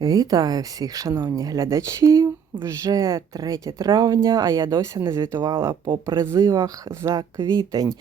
Вітаю всіх, шановні глядачі. Вже 3 травня, а я досі не звітувала по призивах за квітень.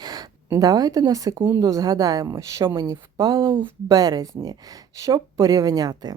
Давайте на секунду згадаємо, що мені впало в березні, щоб порівняти.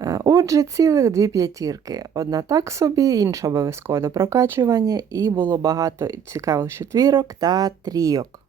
Е, Отже, цілих дві п'ятірки. Одна так собі, інша обов'язково до прокачування, і було багато цікавих четвірок та трійок.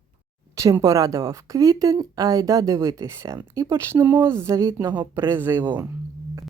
Чим порадував квітень, айда дивитися. І почнемо з завітного призиву.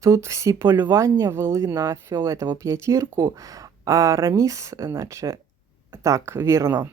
Тут всі полювання вели на фіолетову п'ятірку, а Раміс, наче так, вірно,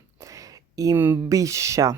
імбіща.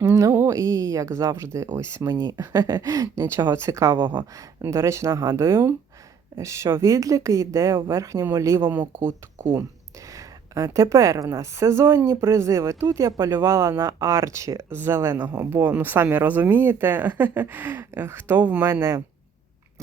Ну і як завжди, ось мені нічого цікавого. До речі, нагадую, що відлік йде у верхньому лівому кутку. Е, Тепер в нас сезонні призиви. Тут я полювала на арчі зеленого, бо, ну, самі розумієте, хто в мене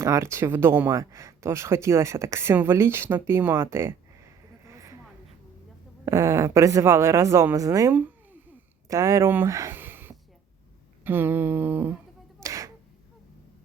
арчі вдома. Тож хотілося так символічно піймати. Е, Призивали разом з ним. Тайрум.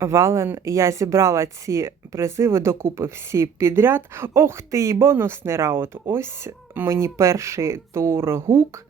Вален, я зібрала ці призиви докупи всі підряд. Ох ти, і бонусний раут. Ось мені перший тургук,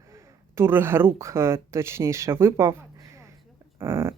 тургрук, е, точніше, випав е,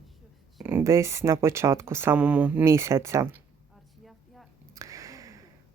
десь на початку самому місяця.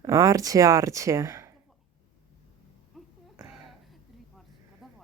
Арчі, Арчі.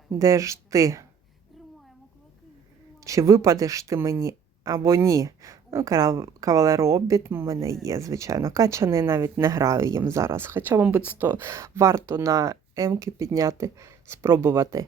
Де ж ти? Чи випадеш ти мені або ні? Ну, кавалер Обіт у мене є, звичайно. Качаний навіть не граю їм зараз. Хоча, мабуть, сто... варто на Емки підняти, спробувати.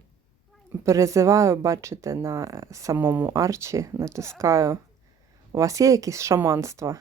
Перезиваю, бачите, на самому арчі, натискаю. У вас є якісь шаманства?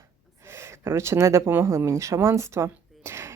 Коротше, не допомогли мені шаманства.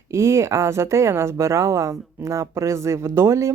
І а, зате я назбирала на призив долі.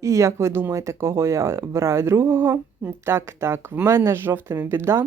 І як ви думаєте, кого я обираю другого? Так, так, в мене з жовтими біда.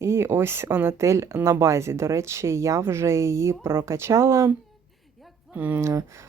І ось Онатель на базі. До речі, я вже її прокачала.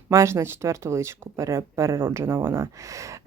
Майже на четверту личку перероджена вона.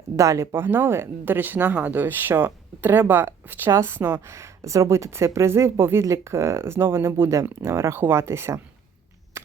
Далі погнали. До речі, нагадую, що треба вчасно зробити цей призив, бо відлік е, знову не буде е, рахуватися.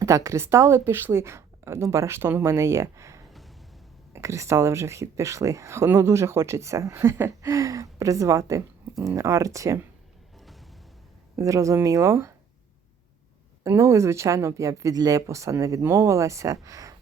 Так, кристали пішли. Ну, бараштон в мене є. Кристали вже в хід пішли. Ну, дуже хочеться призвати Арчі. Зрозуміло. Ну, і, звичайно, я б від Лепуса не відмовилася.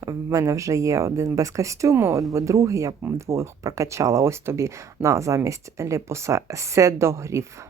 В мене вже є один без костюму, другий я б двох прокачала. Ось тобі на замість Лепуса Седогрів.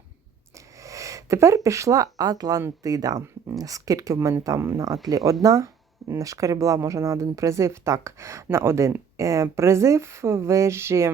Тепер пішла Атлантида. Скільки в мене там на Атлі? Одна. Нашкарібла, може, на один призив. Так, на один. Е, призив вежі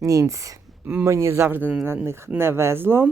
нінць. Мені завжди на них не везло.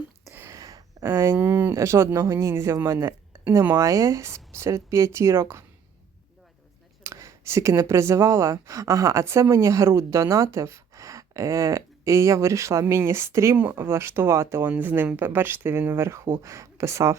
Е, жодного ніндзя в мене немає серед п'ятірок. Скільки не призивала. Ага, а це мені груд донатив. І я вирішила міні-стрім влаштувати. Он з ним. Бачите, він вверху писав.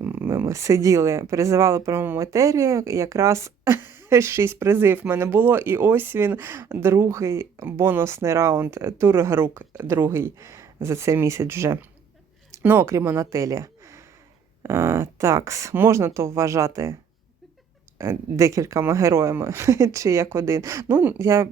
Ми, ми сиділи, призивали прямому етері. Якраз шість призив в мене було, і ось він, другий бонусний раунд. Тургрук другий за цей місяць вже. Ну, окрім Анателія. Так, можна то вважати е, декількома героями, чи як один. Ну, я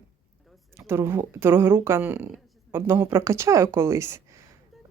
н- одного прокачаю колись,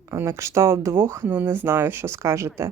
а на кшталт двох, ну не знаю, що скажете.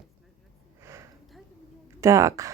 Так.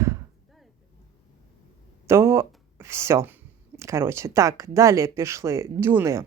То все. Коротше, так, далі пішли дюни.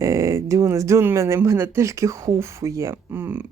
Е, Дюни, з дюн мене, мене тільки хуфу є. М,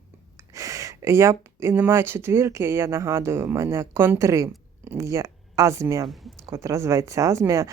Я і немає четвірки, я нагадую, у мене контри. Я, Азмія, котра зветься Азмія,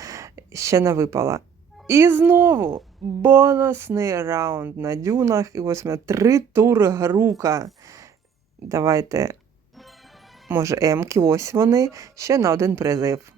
ще не випала. І знову бонусний раунд на дюнах. І ось у мене три тури грука. Давайте, може, емки, ось вони. Ще на один призив.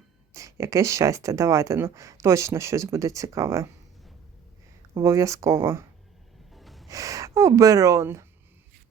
Яке щастя, давайте. Ну, точно щось буде цікаве. Обов'язково. Оберон.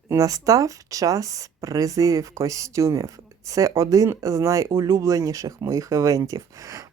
Настав час призивів костюмів. Це один з найулюбленіших моїх івентів,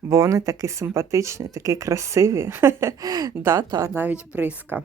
бо вони такі симпатичні, такі красиві. Дата навіть приска.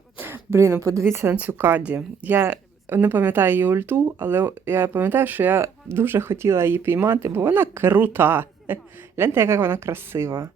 Блін, ну подивіться на цю каді. Я не пам'ятаю її ульту, але я пам'ятаю, що я дуже хотіла її піймати, бо вона крута. Гляньте, яка вона красива.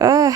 Е.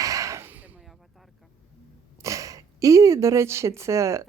І, до речі, це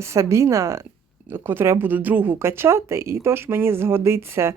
Сабіна, котру я буду другу качати, і тож мені згодиться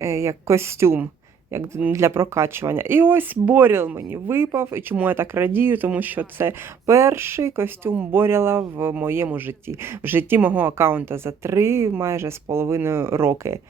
е, як костюм як для прокачування. І ось Боріл мені випав. І чому я так радію? Тому що це перший костюм Боріла в моєму житті, в житті мого аккаунта за три майже з половиною роки.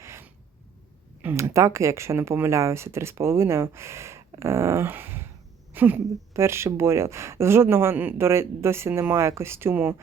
Так, якщо не помиляюся, три з половиною. Е, Перший Боріл. З жодного досі немає костюму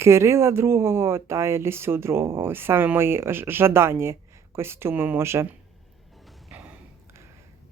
Кирила другого та Елісю другого. Саме мої жадані костюми може.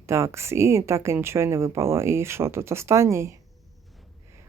Так, і так і нічого не випало. І що тут останній?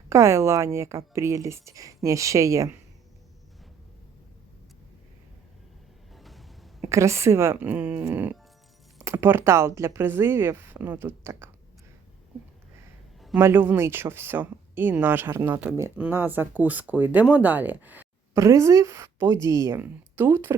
Кайлані, яка прелість. Ні, ще є. Красивий портал для призивів. Ну тут так мальовничо все. І наш гарна тобі на закуску. Йдемо далі. Призив події. Тут в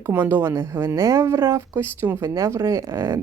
Гвиневра в костюм. Гвиневри е,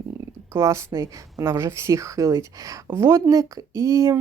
класний, вона вже всіх хилить. Водник і.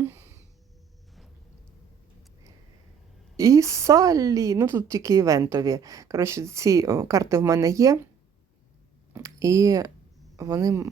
І Саллі. Ну тут тільки івентові. Коротше, ці карти в мене є. І вони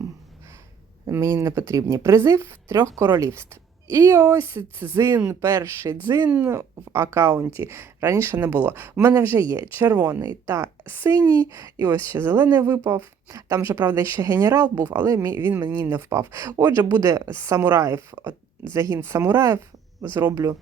мені не потрібні. Призив трьох королівств. І ось дзин, перший дзин в аккаунті. Раніше не було. В мене вже є червоний та синій, і ось ще зелений випав. Там же, правда, ще генерал був, але він мені не впав. Отже, буде з самураїв. Загін самураїв зроблю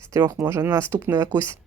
з трьох, може. На наступну якусь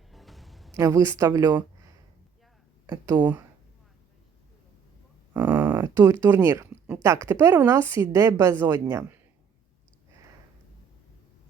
виставлю ту, е, тур, турнір. Так, тепер у нас йде безодня.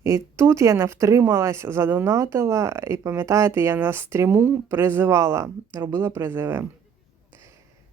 І тут я не втрималась, задонатила, і пам'ятаєте, я на стріму призивала, робила призиви.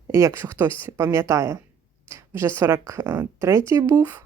Якщо хтось пам'ятає, вже 43-й був.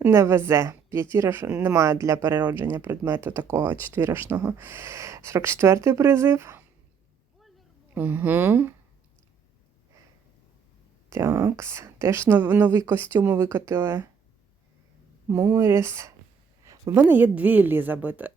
Не везе. П'ятіраш немає для переродження предмету такого четвірашного. 44-й призив. Угу. Такс. Теж нові костюми викотили. Моріс. У мене є дві Елізабети.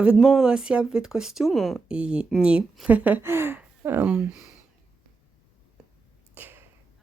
Відмовилась я від костюму? І ні. Ем.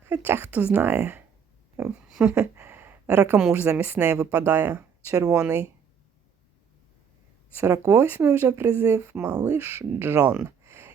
Хоча хто знає. Ракамуш замість неї випадає червоний. 48-й вже призив, малиш Джон.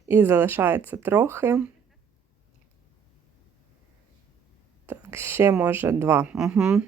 І залишається трохи. Так, ще може два. Угу.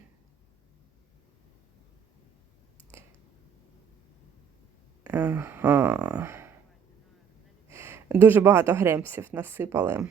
Дуже багато гремсів насипали.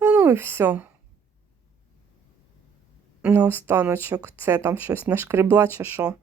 Ну і все. Наостаночок це там щось нашкребла чи що.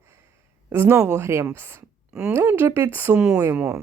Знову гремс. Ну, Отже, підсумуємо.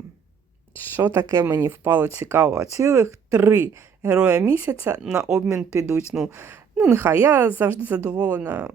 Що таке мені впало цікаво? Цілих три героя місяця на обмін підуть. Ну, ну нехай я завжди задоволена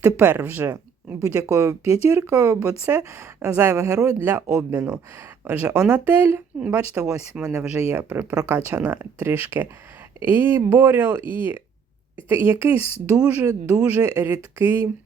тепер вже будь-якою п'ятіркою, бо це зайвий герой для обміну. Отже, Онатель, бачите, ось в мене вже є прокачана трішки. І Боріл, і якийсь дуже-дуже рідкий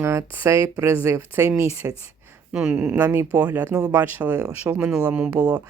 е, цей призив, цей місяць. Ну, на мій погляд, ну ви бачили, що в минулому було.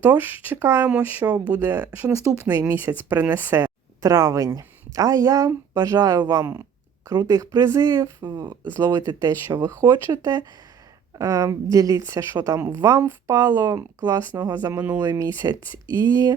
Тож чекаємо, що буде, що наступний місяць принесе травень. А я бажаю вам крутих призів, зловити те, що ви хочете. Е, Діліться, що там вам впало класного за минулий місяць. І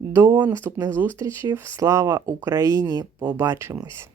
до наступних зустрічей. Слава Україні! Побачимось!